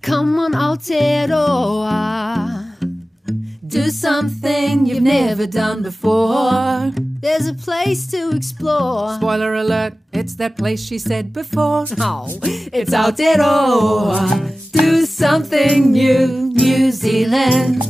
Come on, Aotearoa. Do something you've never done before. There's a place to explore. Spoiler alert, it's that place she said before. Oh, it's Aotearoa. Do something new, New Zealand.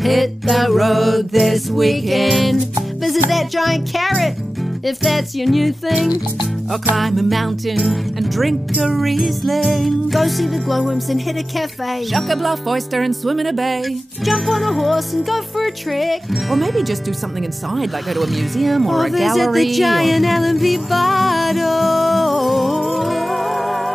Hit the road this weekend. Visit that giant carrot if that's your new thing. Or climb a mountain and drink a Riesling. Go see the glowworms and hit a cafe. Chuck a bluff oyster and swim in a bay. Jump on a horse and go for a trek. Or maybe just do something inside, like go to a museum or, Or a visit gallery. the giant or... L&P bottle.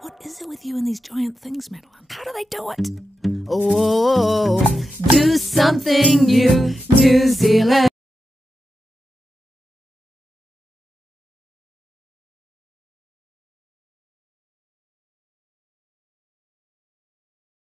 What is it with you and these giant things, Madeline? How do they do it? Oh, do something new, New Zealand.